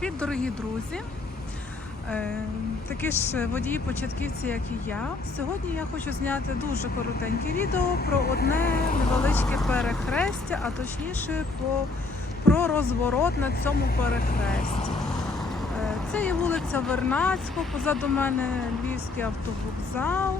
Привіт, дорогі друзі! Е, Такі ж водії-початківці, як і я. Сьогодні я хочу зняти дуже коротеньке відео про одне невеличке перехрестя, а точніше про розворот на цьому перехресті. Е, Це є вулиця Вернацького, позаду мене Львівський автовокзал.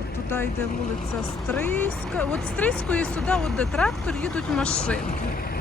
От туди йде вулиця Стрийська. От Стрийської сюди, от де трактор, їдуть машинки.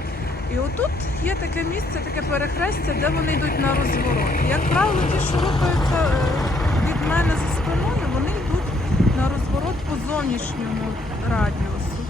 І отут є таке місце, таке перехрестя, де вони йдуть на розворот. І, Як правило, ті, що рухаються е, від мене за спиною, вони йдуть на розворот по зовнішньому радіусу.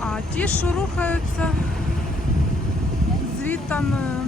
А ті, що рухаються звідтам е,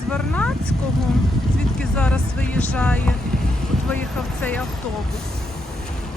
з Вернацького, звідки зараз виїжджає, от виїхав цей автобус.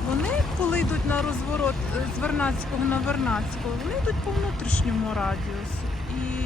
Вони, коли йдуть на розворот е, з Вернацького на Вернацького, вони йдуть по внутрішньому радіусу. І...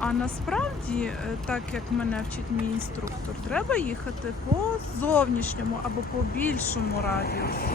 А насправді, е, так як мене вчить мій інструктор, треба їхати по зовнішньому або по більшому радіусу.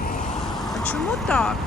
А чому так?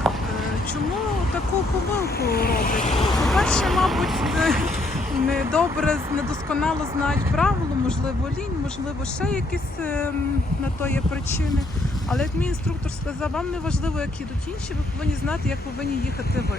Чому таку помилку роблять? Ну, по-перше, мабуть, не, не недосконало знають правила, можливо, лінь, можливо, ще якісь ем, на то є причини. Але як мій інструктор сказав, вам не важливо, як їдуть інші, ви повинні знати, як повинні їхати ви.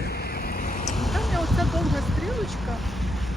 Там є оця довга стрілочка,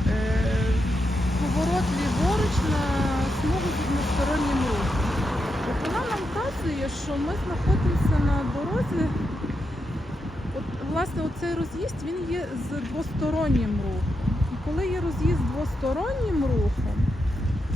е, поворот ліворуч на смугу з одностороннім рухом. Вона нам вказує, що ми знаходимося на дорозі. Власне, оцей роз'їзд він є з двостороннім рухом. І коли є роз'їзд з двостороннім рухом,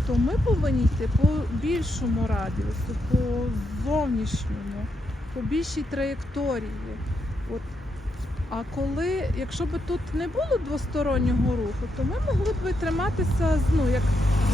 то ми повинні йти по більшому радіусу, по зовнішньому, по більшій траєкторії. От. А коли, якщо б тут не було двостороннього руху, то ми могли б триматися ну, як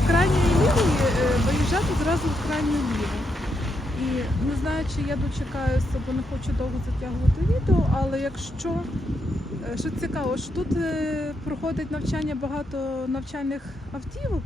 з крайньої лівої, е, виїжджати зразу в крайню ліву. І не знаю, чи я дочекаюся, бо не хочу довго затягувати відео, але якщо е, що цікаво, що тут е, проходить навчання багато навчальних автівок,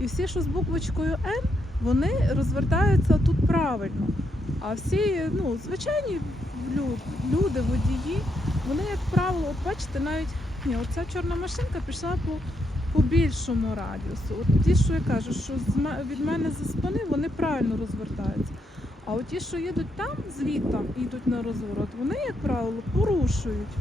і всі, що з буквочкою Н, вони розвертаються тут правильно. А всі, ну, звичайні люди, водії, вони, як правило, от бачите, навіть ні, оця чорна машинка пішла по, по більшому радіусу. От ті, що я кажу, що від мене за спини, вони правильно розвертаються. А от ті, що їдуть там, звідти йдуть на розворот, вони, як правило, порушують.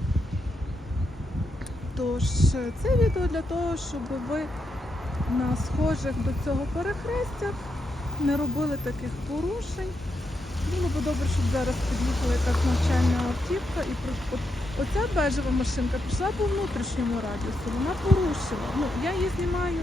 Тож е, це відео для того, щоб ви на схожих до цього перехрестях не робили таких порушень. Було б добре, щоб зараз під'їхала якась навчальна автівка і оця бежева машинка пішла по внутрішньому радіусу, вона порушила. Ну, я її знімаю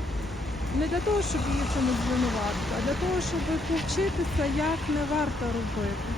не для того, щоб її чомусь звинуватити, а для того, щоб повчитися, як не варто робити.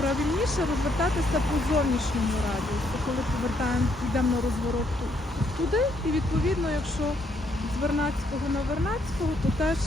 Правильніше розвертатися по зовнішньому радіусу, коли повертаємо, йдемо на розворот туди, і відповідно, якщо з Вернацького на Вернацького, то теж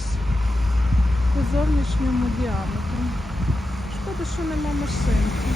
по зовнішньому діаметру. Шкода, що нема машинки.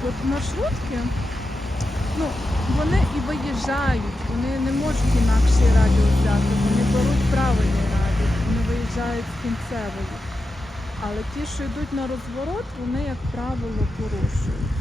От маршрутки, ну, вони і виїжджають, вони не можуть інакший радіус взяти, вони беруть правильний радіус, вони виїжджають з кінцевої. Але ті, що йдуть на розворот, вони, як правило, порушують.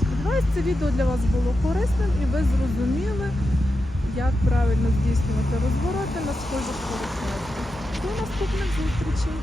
Сподіваюсь, це відео для вас було корисним і ви зрозуміли, як правильно здійснювати розвороти на схожих перехрестях. До наступних зустрічей!